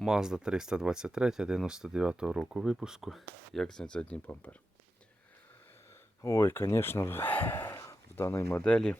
Mazda 323 99 року випуску. Як зняти задній бампер. Ой, звісно, в даній моделі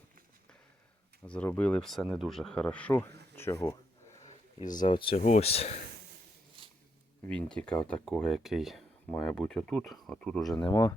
зробили все не дуже хорошо. Чого? Із-за оцього ось вінтика такого, який має бути отут. Отут уже нема.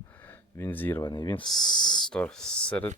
Він зірваний. Він серед...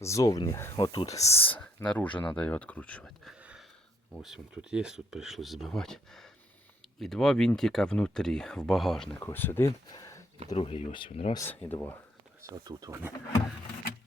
ззовні, отут, наружу треба його відкручувати. Ось він тут є, тут прийшлось збивати. І два вінтика внутрі, в багажнику. Ось один і другий ось він. Раз і два. Тобто отут вони.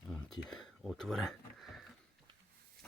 Вон ті отвори.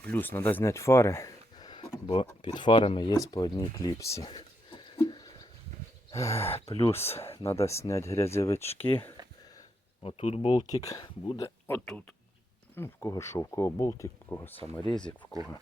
Плюс треба зняти фари, бо під фарами є по одній кліпсі. Плюс треба зняти грязевички. Отут болтик буде отут. Ну, в кого що, в кого болтик, в кого саморезик, в кого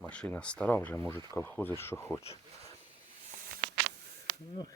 машина стара, вже можуть колхозити, що хоче. Ну,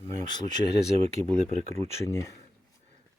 в моєму случаї грязевики були прикручені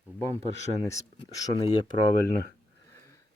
в бампер, що не, що не є правильно.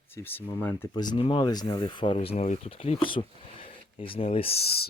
Ці всі моменти познімали, зняли фару, зняли тут кліпсу і зняли,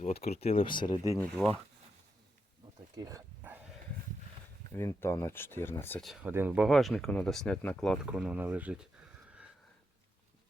открутили всередині два отаких винта на 14. Один в багажнику, треба зняти накладку, вона лежить.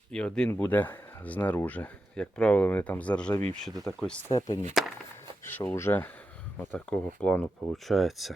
І один буде знаружи. Як правило, вони там заржавівші до такої степені, що вже отакого плану виходить.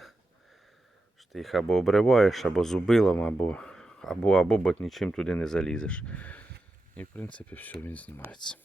Що ти їх або обриваєш, або зубилом, або, або, або бо нічим туди не залізеш. І в принципі все, він знімається.